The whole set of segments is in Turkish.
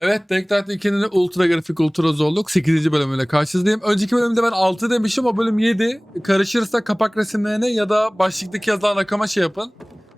Evet, Decklight 2'nin ultra grafik, ultra zorluk 8. bölümüyle karşınızdayım. Önceki bölümde ben 6 demişim, o bölüm 7. Karışırsa kapak resimlerine ya da başlıktaki yazılan rakama şey yapın.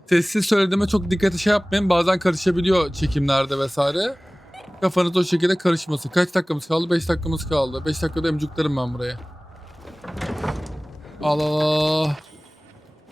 Sessiz söylediğime çok dikkate şey yapmayın. Bazen karışabiliyor çekimlerde vesaire. Kafanız o şekilde karışmasın. Kaç dakikamız kaldı? 5 dakikamız kaldı. 5 dakikada emcuklarım ben buraya. Al al al.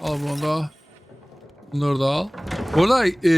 Al bunu da. Bunları da al. Bu arada e,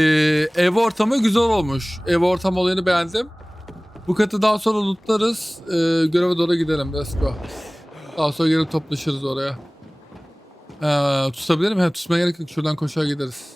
ev ortamı güzel olmuş. Ev ortamı olayını beğendim. Bu katı daha sonra lootlarız. E, göreve doğru gidelim. Let's go. Daha sonra gelip toplaşırız oraya. E, tutabilir miyim? He, tutmaya gerek yok. Şuradan koşar gideriz.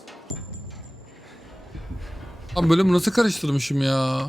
Lan bölümü nasıl karıştırmışım ya?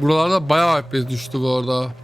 Buralarda bayağı FPS düştü bu arada.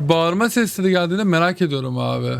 Bağırma sesleri geldiğinde merak ediyorum abi.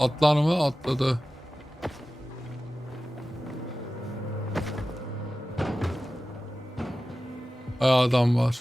Atlar mı? Atladı. Bayağı adam var.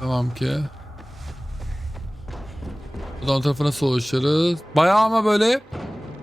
Tamam ki. Buradan tarafa nasıl ulaşırız? Bayağı ama böyle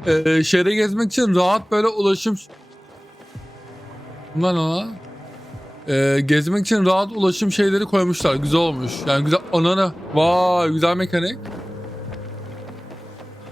e, şehre gezmek için rahat böyle ulaşım Bunlar ne lan? Ee, gezmek için rahat ulaşım şeyleri koymuşlar. Güzel olmuş. Yani güzel. Anana. Vay güzel mekanik.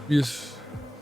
Bir.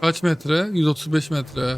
Kaç metre? 135 metre.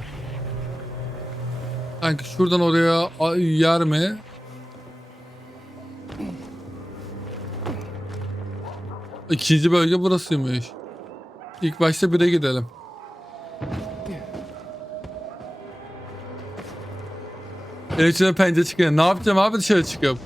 Sanki şuradan oraya yer mi? İkinci bölge burasıymış. İlk başta bire gidelim. Evin içine pencere çıkıyor. Ne yapacağım abi dışarı çıkıp?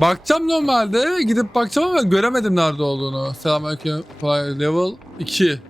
Bakacağım normalde. Gidip bakacağım ama göremedim nerede olduğunu. Selamünaleyküm. Level 2.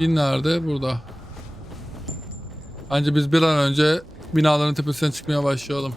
Bin nerede? Burada. Bence biz bir an önce binaların tepesine çıkmaya başlayalım.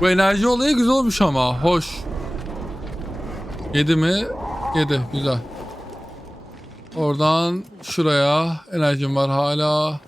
Bu enerji olayı güzel olmuş ama. Hoş. Yedi mi? Yedi. Güzel. Oradan şuraya enerjim var hala.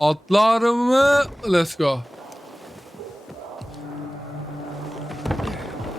Atlar mı? Let's go.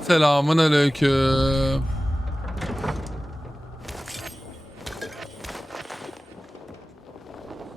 Selamun aleyküm.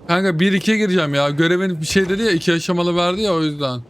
Kanka 1-2'ye gireceğim ya. Görevin bir şey dedi ya iki aşamalı verdi ya o yüzden.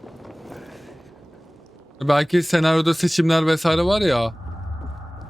Belki senaryoda seçimler vesaire var ya.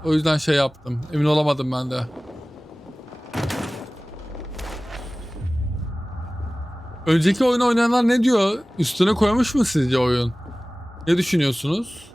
O yüzden şey yaptım. Emin olamadım ben de. Önceki oyunu oynayanlar ne diyor? Üstüne koymuş mu sizce oyun? Ne düşünüyorsunuz?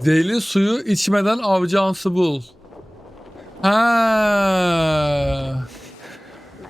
Zehirli suyu içmeden avcı ansı bul. Ha.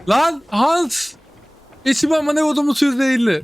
Lan Hans! İçme ama ne odumu suyu zehirli.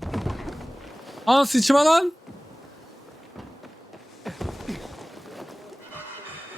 Hans içme lan.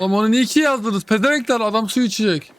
Oğlum onu niye iki yazdınız? Pezevenkler adam su içecek.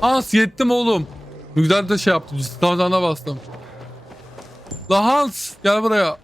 Hans yettim oğlum. Güzel de şey yaptım. Ciddi bastım. La Hans gel buraya.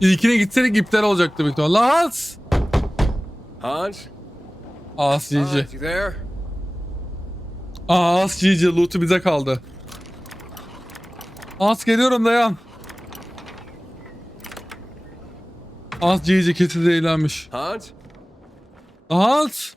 İlkine gitseydik iptal olacaktı büyük ihtimalle. La Hans! Hans? As GG. Hans, there? GG loot'u bize kaldı. As geliyorum dayan. As GG kesin zehirlenmiş. Hans? Hans!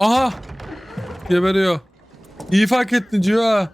Aha! Geberiyor. İyi fark ettin Cio ha.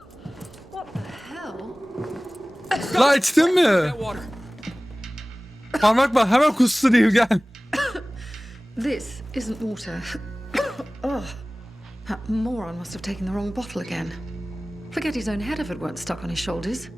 La içtin mi? That water. Parmak bak hemen kustu değil gel. This isn't water. oh, that moron must have taken the wrong bottle again. Forget his own head if it weren't stuck on his shoulders.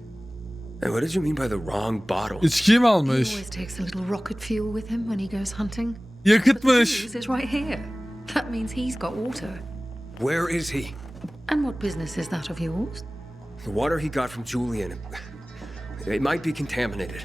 Hey, what did you mean by the wrong bottle? İçkiyi mi He always takes a little rocket fuel with him when he goes hunting. But the Yakıtmış. fuse is right here. That means he's got water. Where is he? And what business is that of yours? The water he got from Julian. It might be contaminated.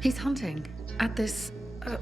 He's hunting at this. Uh,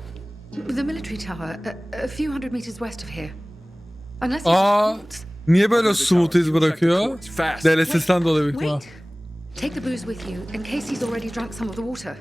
the military tower, a, a few hundred meters west of here. Unless he's Aa. a Niye böyle Another smooth tower. iz the bırakıyor? DLSS'den dolayı büyük ihtimal. Wait. Take the booze with you in case he's already drunk some of the water.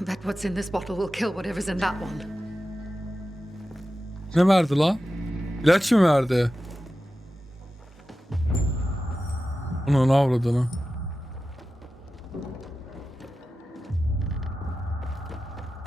I bet what's in this bottle will kill whatever's in that one. Ne verdi lan? İlaç mı verdi? Onu ne avradını?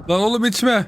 Lan oğlum içme.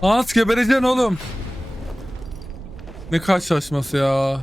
Hans gebereceksin oğlum. Ne karşılaşması ya.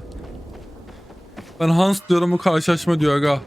Ben Hans diyorum bu karşılaşma diyor aga.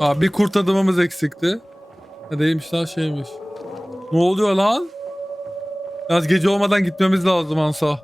Aa, bir kurt adamımız eksikti. Ha değilmiş lan şeymiş. Ne oluyor lan? Yalnız gece olmadan gitmemiz lazım Hansa.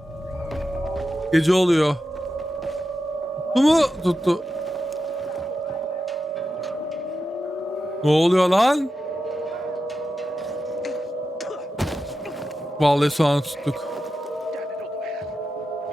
Gece oluyor. Tuttu mu? Tuttu. Ne oluyor lan? Vallahi soğanı tuttuk.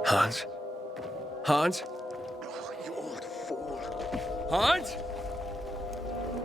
Hans? Hans? Hans?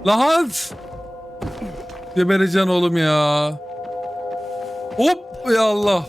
La Hans! Gebereceksin oğlum ya. Hop ya Allah.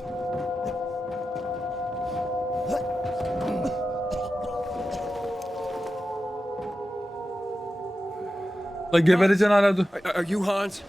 La gebereceksin hala dur. Are, are you Hans?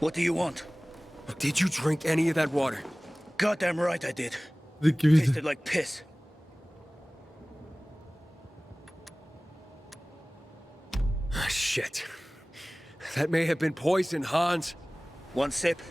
What do you want? Did you drink any of that water? Goddamn right I did. Dik gibiydi. Tasted like piss. Ah, shit. That may have been poison, Hans. One sip,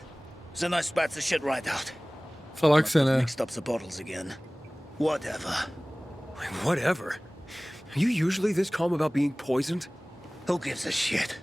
then I spat the shit right out. Salak seni. Mixed up the bottles again. Whatever. Like, Whatever. Are you usually this calm about being poisoned? Who gives a shit?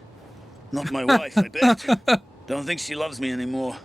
Not my wife, I bet. Don't think she loves me anymore.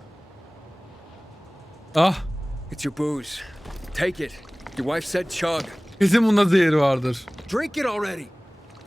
Ah. It's your booze. Take it. Your wife said chug. Kesin bunda zehri vardır. Drink it already.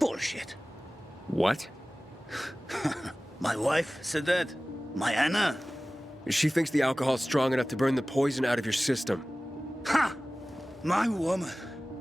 Bullshit. What? My wife said that. My Anna. She thinks the alcohol's strong enough to burn the poison out of your system. Ha! My woman.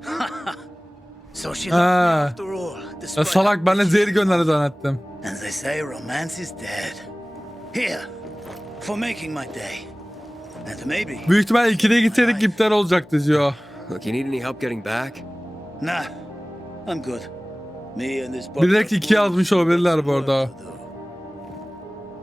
so she loved me Ha. after all. Ya salak how ben de bitchy zehri gönderdi zannettim. And they say romance is dead. Here, for making my day. And maybe. Büyük ihtimal ikiliye gitseydik iptal olacaktı diyor. Look, you need any help getting back? Nah, I'm good. Me and this Bilerek iki yazmış olabilirler bu arada.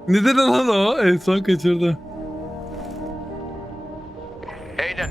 Ne dedi lan o? En son kaçırdı. Aiden,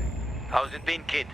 how's it been, kid?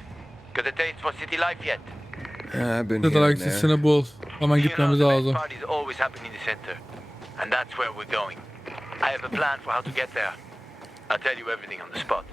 Got a taste for city life yet? I've been Dediler here and there. bul. Hemen You know, gitmemiz the best lazım. parties always happen in the center. And that's where we're going. I have a plan for how to get there. I'll tell you everything on the spot.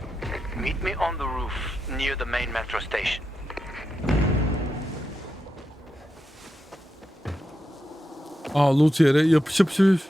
Meet me on the roof near the main metro station. Aa loot yere yapış yapış yapış.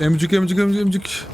Emcik emcik emcik emcik.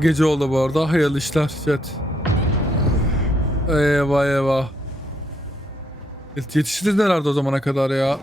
Gece oldu bu arada. Hayırlı işler. Jet. Eyvah eyvah. Yetişiriz herhalde o zamana kadar ya.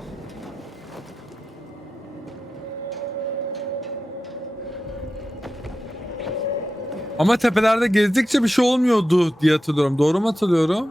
Ama tepelerde gezdikçe bir şey olmuyordu diye hatırlıyorum. Doğru mu hatırlıyorum?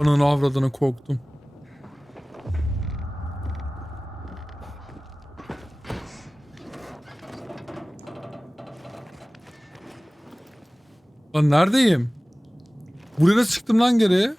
Onun avradını korktum. Lan neredeyim? Buraya nasıl çıktım lan geri?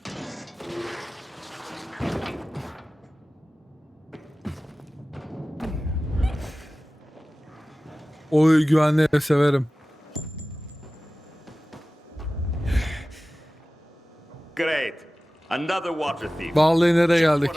Oy güvenli ev severim. Great. Another water thief. Vallahi nereye geldik?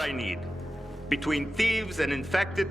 Between thieves and infected,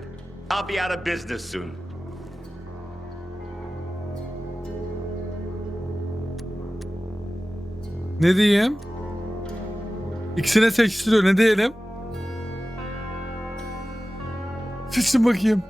I'll be out of business soon. Ne diyeyim? İkisine seçtiriyor. Ne diyelim? Seçin bakayım.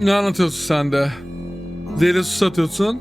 Ne anlatıyorsun sen de? Zehirli su satıyorsun.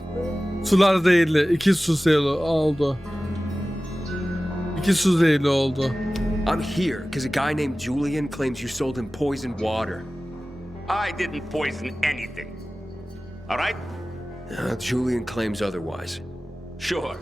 Sular zehirli. İki su zehirli oldu. İki su zehirli oldu. I'm here because a guy named Julian claims you sold him poisoned water. I didn't poison anything. All right? Uh, Julian claims otherwise. Sure.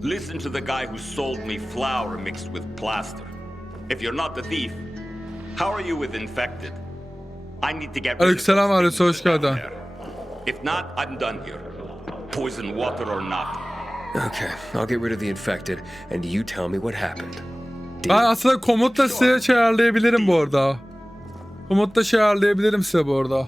Listen to the guy who sold me flour mixed with plaster. If you're not the thief, how are you with infected? I need to get rid of Aleykümselam those things hoş geldin. there. If not, I'm done here. Poison water or not. Okay, I'll get rid of the infected, and you tell me what happened. Ben aslında komutla size şey ayarlayabilirim bu arada. Komutla şey ayarlayabilirim size bu arada.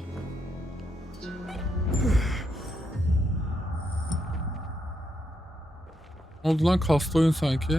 Oldu lan kastı oyun sanki.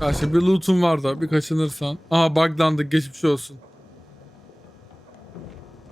Gerçi bir loot'um var da bir kaçınırsan. Aha buglandık geçmiş olsun.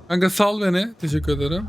Kanka sal beni. Teşekkür ederim.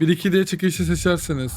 Bir iki diye çıkışı seçerseniz.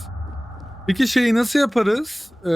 Peki şeyi nasıl yaparız? Ee,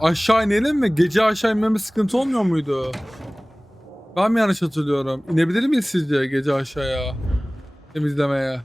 aşağı inelim mi? Gece aşağı inmemiz sıkıntı olmuyor muydu? Ben mi yanlış hatırlıyorum? İnebilir miyiz sizce gece aşağıya? Temizlemeye.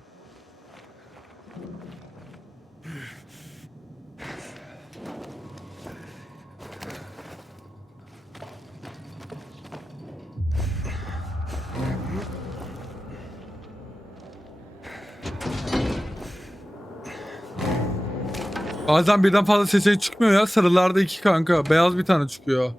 Bazen birden fazla seçenek çıkmıyor ya. Sarılarda iki kanka. Beyaz bir tane çıkıyor.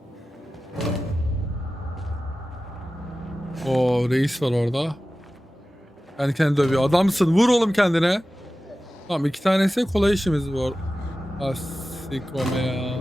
O reis var orada. Kendi kendini dövüyor. Adamsın. Vur oğlum kendine. Tamam iki tanesi kolay işimiz var. Asikome ya.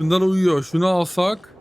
Bunlar uyuyor. Şunu alsak.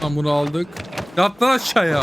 Tamam bunu aldık. Yat aşağıya.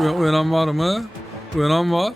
Uyan- uyanan var mı? Uyanan var.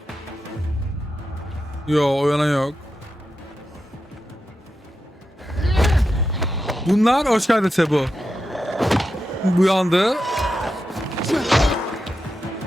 Yo uyanan yok. Bunlar hoş geldin Sebu. Uyandı.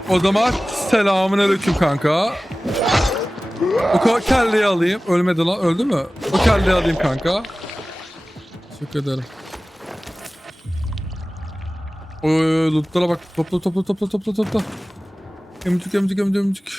O zaman selamun aleyküm kanka. O kelleyi alayım. Ölmedi lan. Öldü mü? O kelleyi alayım kanka. Teşekkür ederim. Oy oy lootlara bak. Topla topla topla topla topla. Emcik emcik emcik emcik.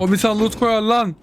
O bir tane loot koyar lan.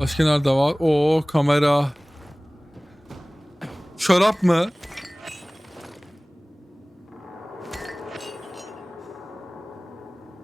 Başka nerede var? Oo kamera. Şarap mı?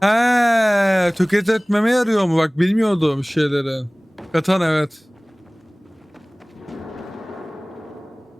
He, tüket etmeme yarıyor mu? Bak bilmiyordum şeylerin. Katan evet.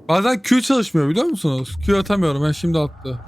Bazen Q çalışmıyor biliyor musunuz? Q atamıyorum ben şimdi attı.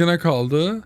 Ne kaldı?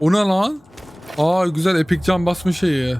O ne lan? Aa güzel epik cam basma şeyi.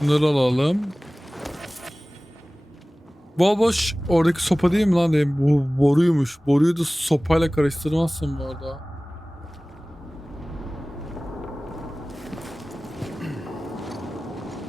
Bunları alalım. Bol boş oradaki sopa değil mi lan diyeyim. Bu boruymuş. Boruyu da sopayla karıştırmazsın bu arada.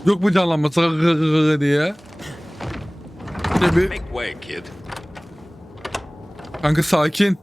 Yok mu canlanması diye. Bir kid. kanka sakin.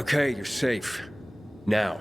Okay, you're safe. Now,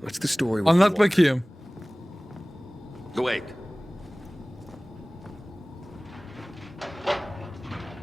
what's the story with Anlat bakayım. Wait.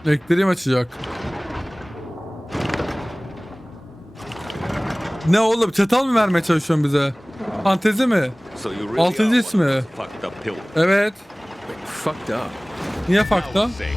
Elektriğim açacak. Ne oğlum çatal mı vermeye çalışıyorsun bize? Fantezi mi? Altıncı ismi. Evet. Fucked up. Niye fakta? Say,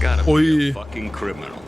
gotta be Oy. a fucking criminal.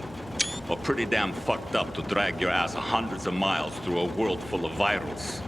Or pretty damn fucked up to drag your ass hundreds of miles through a world full of virals.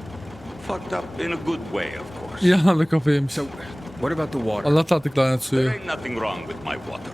Fucked up in a good way, of course. İyi anladı kafayıymış. So, what about the water? Allah tatlık lanet There suyu. ain't nothing wrong with my water.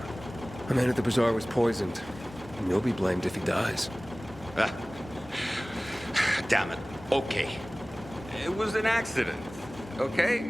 A man at the bazaar was poisoned. And you'll be blamed if he dies. Ah. Damn it. Okay. It was an accident. Okay?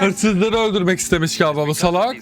Hırsızları öldürmek istemiş galiba bu salak.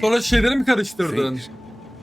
Sonra şeyleri mi karıştırdın?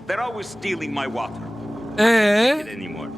They're always stealing my water. Ee, anymore.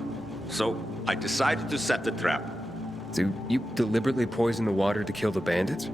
So I decided to set the trap. So you deliberately poisoned the water to kill the bandits?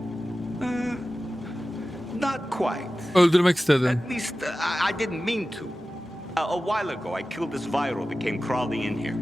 Not quite. Öldürmek istedin. At least uh, I, I didn't mean to. A, a while ago, I killed this viral that came crawling in here.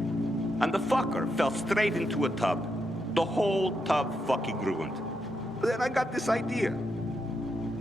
And the fucker fell straight into a tub. The whole tub fucking ruined. Then I got this idea.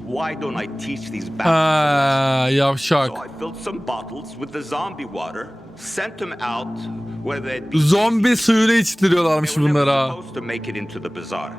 Why don't I teach these bastards? Ha, yavşak. So I filled some bottles with the zombie water, sent them out where they'd be. Zombi suyunu içtiriyorlarmış They were never bunlara. supposed to make it into the bazaar.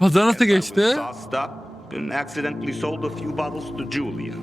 Pazar nasıl I was geçti? sauced up and accidentally sold a few bottles to Julian.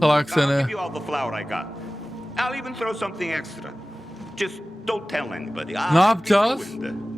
Salak I'll seni. give you all the flour I got. I'll even throw something extra. Just don't tell anybody. Ne I'll be yapacağız? ruined. E,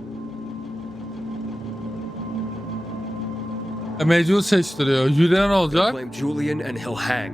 mecbur seçtiriyor. Julian olacak? Blame Julian and he'll hang.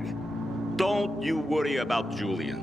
Don't you worry about Julian.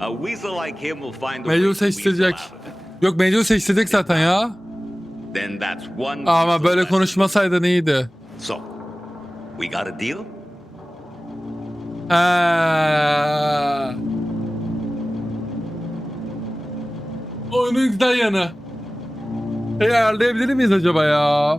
A weasel like him will find a way to weasel seçtirecek. out of it. Yok mecbur seçtirecek zaten ya. Then that's one Ama weasel böyle less. konuşmasaydın iyiydi. So, we got a deal? Ha. Oyunun güzel yanı. Şey ayarlayabilir miyiz acaba ya?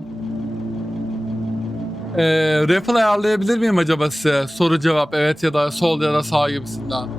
Ee, raffle ayarlayabilir miyim acaba size? Soru cevap evet ya da sol ya da sağ gibisinden.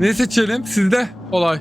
Ne seçelim? Sizde olay.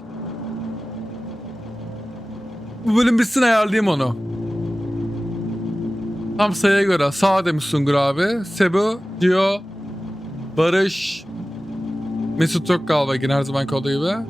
Bu bölüm bitsin ayarlayayım onu. Tam sayıya göre sağ demiş Sungur abi. Sebu diyor Barış Mesut galiba yine her zamanki olduğu gibi.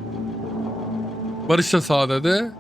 Barış da sağ dedi.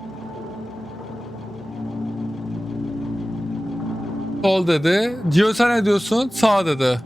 Sol dedi. Sen ne diyorsun? Sağ dedi.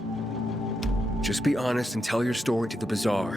Just be honest and tell your story to the bazaar.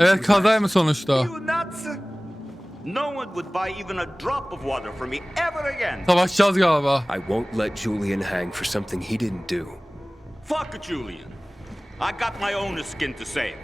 Evet kazaymış sonuçta. You nuts? No one would buy even a drop of water from me ever again. Savaşacağız galiba. I won't let Julian hang for something he didn't do. Fuck Julian. I got my own skin to save.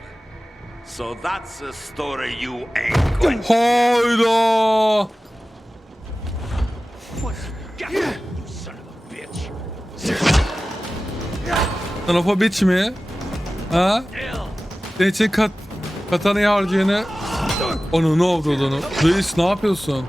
So that's a story you ain't going Hayda. to Tarafa bitch mi? Ha? Senin için kat, katanayı harcayanı... Onu ne oldu onu? Reis ne yapıyorsun?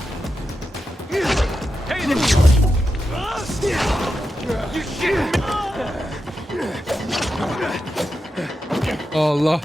Allah.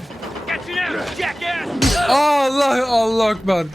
Allah Allah ekber.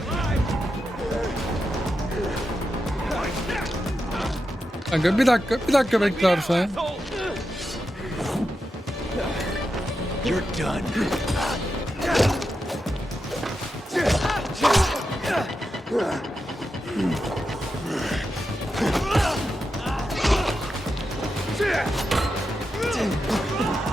Kanka bir dakika bir dakika beklersen. You're done.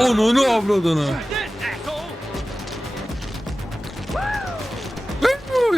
Onu ne avradını.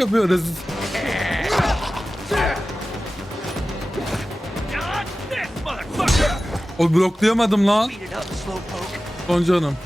yapıyoruz. O bloklayamadım lan. Son canım.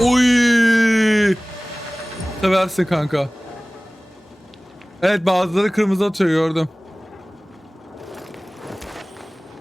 Oy! Seversin kanka. Evet bazıları kırmızı atıyor gördüm.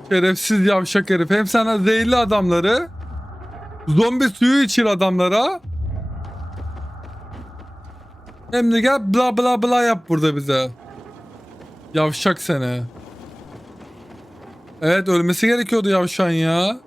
Şerefsiz yavşak herif. Hem sana zehirli adamları zombi suyu içir adamlara hem de gel bla bla bla yap burada bize. Yavşak seni. Evet ölmesi gerekiyordu yavşan ya.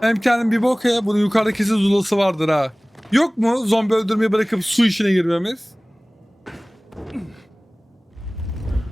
Hem kendim bir bok ya. Bunun yukarıda kesin zulası vardır ha. Yok mu zombi öldürmeyi bırakıp su işine girmemiz?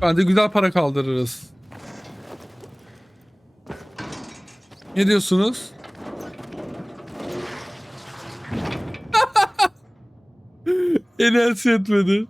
Bence güzel para kaldırırız. Ne diyorsunuz? Enerjisi yetmedi.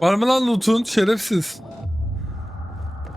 Var mı lan loot'un? Şerefsiz.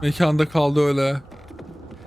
Mekanda kaldı öyle.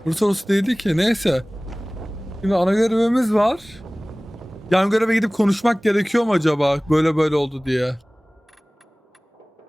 Burası orası değildi ki. Neyse. Şimdi ana görevimiz var. Yan göreve gidip konuşmak gerekiyor mu acaba? Böyle böyle oldu diye.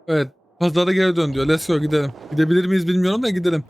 Evet. Pazara geri dön diyor. Let's go gidelim. Gidebilir miyiz bilmiyorum da gidelim.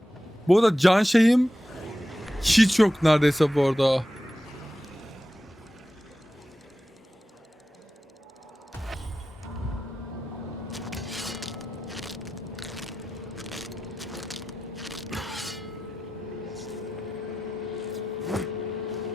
Bu arada can şeyim hiç yok neredeyse bu arada.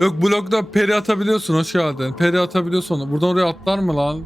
Yok blokta peri atabiliyorsun hoş geldin. Peri atabiliyorsun. Buradan oraya atlar mı lan?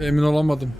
Emin olamadım.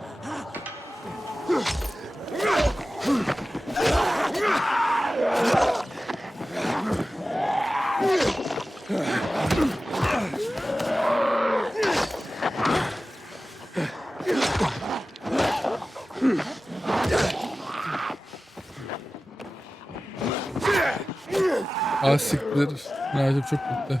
Ah siktir. Nerede çok gitti.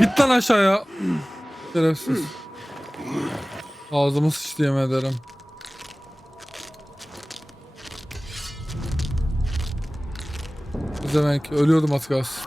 Git lan aşağıya. Şerefsiz. Ağzımı sıçtı yemin ederim. Demek ölüyordum az.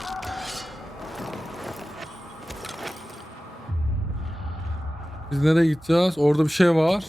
Biz nereye gideceğiz? Orada bir şey var.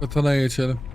Katana'ya geçelim.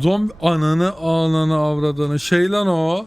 Zombi ananı ananı avradını şey lan o.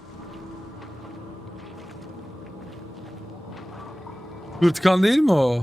Hırtkan değil mi o?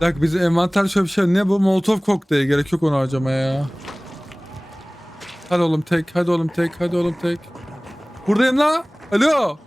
Dakika bizim envanter şöyle bir şey. Ne bu? Molotov kokteyl. Gerek yok onu harcamaya ya. Hadi oğlum tek. Hadi oğlum tek. Hadi oğlum tek. Buradayım la. Alo.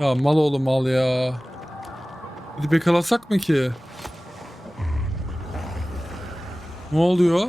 Ya mal oğlum mal ya. Gidip yakalasak mı ki? Ne oluyor?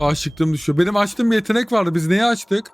Aşıklığım düşüyor. Benim açtığım bir yetenek vardı. Biz neyi açtık?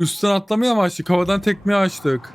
Üstten atlamaya mı açtık? Havadan tekmeyi açtık.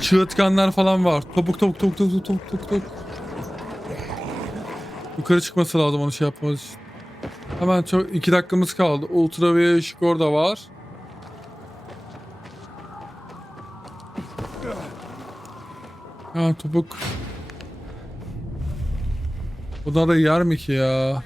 Çığıtkanlar falan var. Topuk topuk topuk topuk topuk topuk topuk. Yukarı çıkması lazım onu şey yapmamız için. Hemen çok iki dakikamız kaldı. Ultra ve ışık orada var. Ha topuk. Bunlar da yer mi ki ya?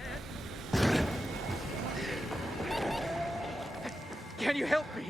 Can you help me?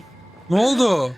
Ne oldu?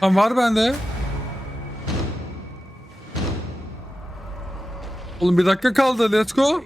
Ha var bende. Oğlum bir dakika kaldı. Let's go.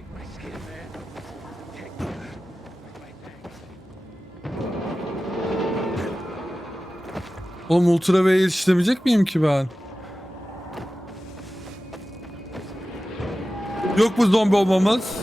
Oğlum Ultra V'ye yetiştiremeyecek miyim ki ben? Yok bu zombi olmamız.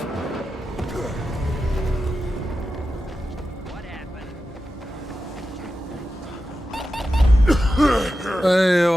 Eyvah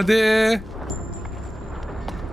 Hadi.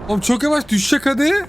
Oğlum çok yavaş düşecek hadi.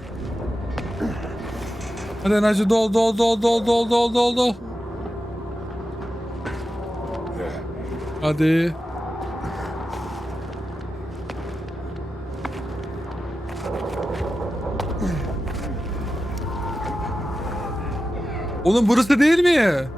Hadi enerji dol dol dol dol dol dol dol dol. Hadi. Oğlum burası değil mi?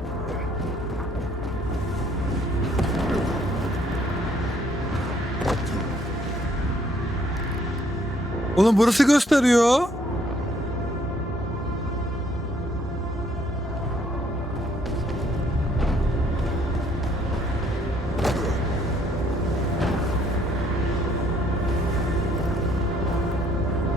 Oğlum burası gösteriyor.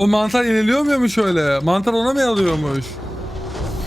O mantar yeniliyor muymuş öyle? Mantar ona mı alıyormuş?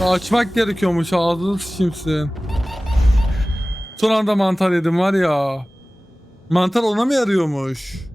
Açmak gerekiyormuş ağzını sıçayım Son anda mantar yedim var ya. Mantar ona mı yarıyormuş?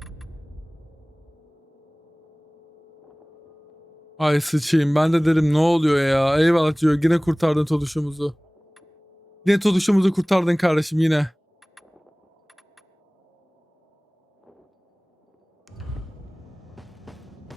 Ay sıçayım ben de derim ne oluyor ya. Eyvallah diyor yine kurtardın Toduş'umuzu. Yine Toduş'umuzu kurtardın kardeşim yine.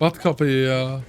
Bat kafayı ya.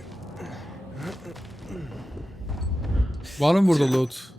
Var mı burada loot?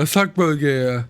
Yasak bölgeye.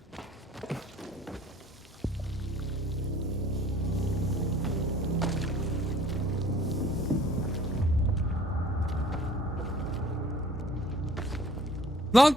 Lan!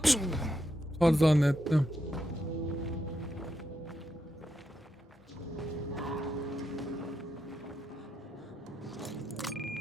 Var zannettim.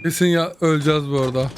Kesin ya öleceğiz bu arada.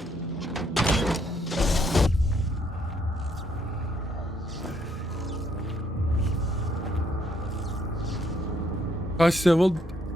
Kaç level?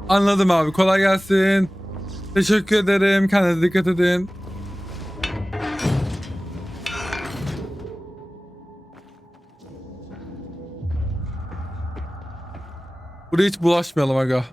Anladım abi. Kolay gelsin. Teşekkür ederim. Kendinize dikkat edin. Buraya hiç bulaşmayalım aga.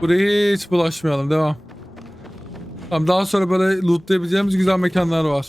Buraya hiç bulaşmayalım. Devam. Tamam daha sonra böyle lootlayabileceğimiz güzel mekanlar var.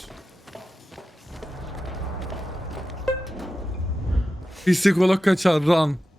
Psikolog kaçar. Run.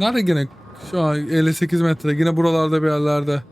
Nerede gene? Şu an 58 metre. Yine buralarda bir yerlerde.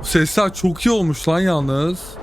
Bu Sesler çok iyi olmuş lan yalnız.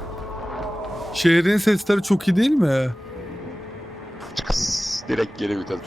Şehrin sesleri çok iyi değil mi? Direkt geri vites.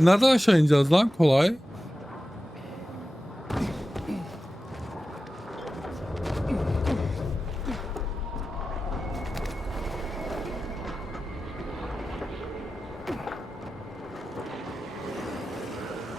Nereden aşağı ineceğiz lan kolay?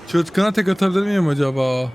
Çırtkına tek atabilir miyim acaba?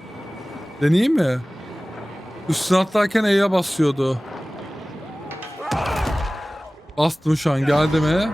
Deneyeyim mi? Üstüne atlarken E'ye basıyordu. Bastım şu an geldi mi?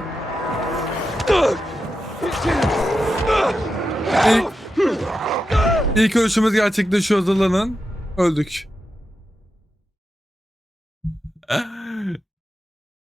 İlk, ilk ölüşümüz gerçekleşiyor hazırlanın. Öldük.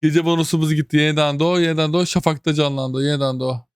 Gece bonusumuz gitti. Yeniden doğ, yeniden doğ. Şafakta canlandı. Yeniden doğ.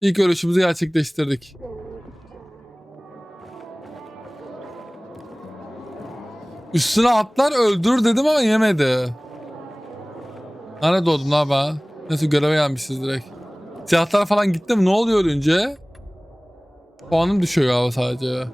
İlk ölüşümüzü gerçekleştirdik. Üstüne atlar öldürür dedim ama yemedi. Nerede lan ben? Neyse göreve gelmişiz direkt. Silahlar falan gitti mi? Ne oluyor ölünce? Puanım düşüyor galiba sadece.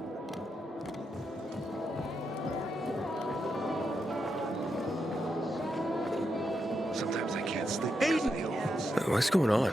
What's going on?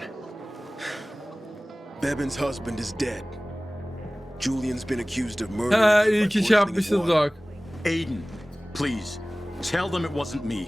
Bevan's husband is dead. Julian's been accused of murder. He iyi ki şey yapmışız bak. Aiden, please, tell them it wasn't me.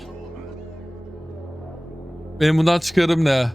Benim bundan çıkarım ne?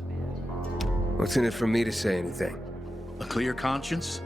What's in it for me to say anything? A clear conscience?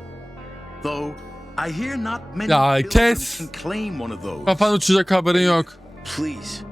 Though, I hear not many Ya, pilgrims kes. can claim one of those. Kafan uçacak haberin yok. Please,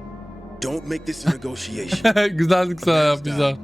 don't make this a negotiation. Güzellik sana yapmışlar.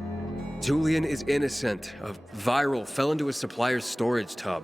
Julian is innocent. A viral fell into a supplier's storage tub.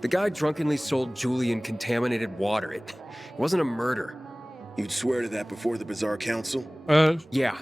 The guy drunkenly sold Julian contaminated water. It, it wasn't a murder. You'd swear to that before the Bazaar Council? Evet. Yeah,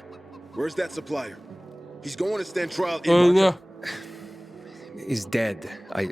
Where's that supplier? He's going to stand trial uh, in Öldü. March. he's dead. I. I-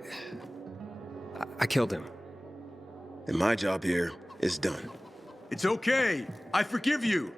I killed him. And my job here is done. It's okay. I forgive you.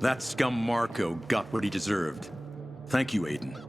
That scum Marco got what he deserved. Thank you, Aiden.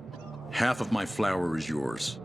Half of my flour is yours.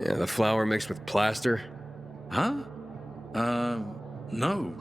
Yeah, the flour mixed with plaster. Huh? Uh, no.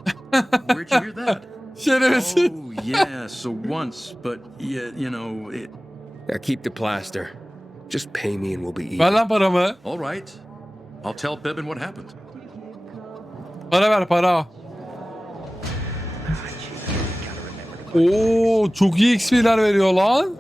Where'd you hear that? Şerefsiz. Oh, yeah, so once, but yeah, you know, it. Yeah, keep the plaster. Just pay me and we'll be even. Ver lan paramı. All right. I'll tell Bevan what happened. Para ver para. Oo çok iyi XP'ler veriyor lan.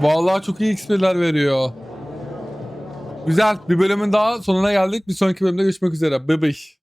Vallahi çok iyi XP'ler veriyor. Güzel. Bir bölümün daha sonuna geldik. Bir sonraki bölümde görüşmek üzere. Bye bye.